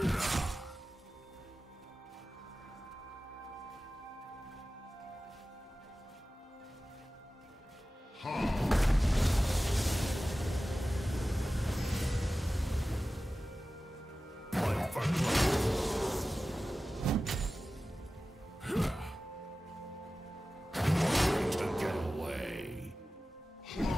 Double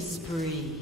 Spree.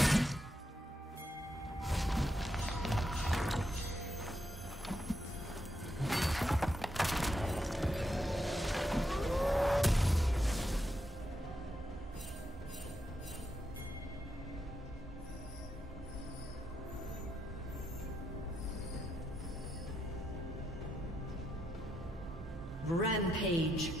Rampage.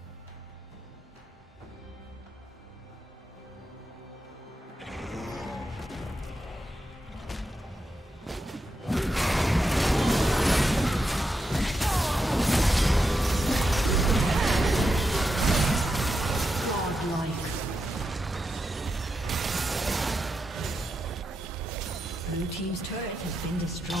Has been destroyed.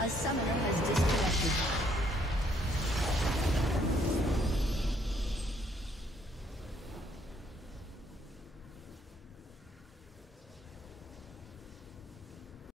A summoner.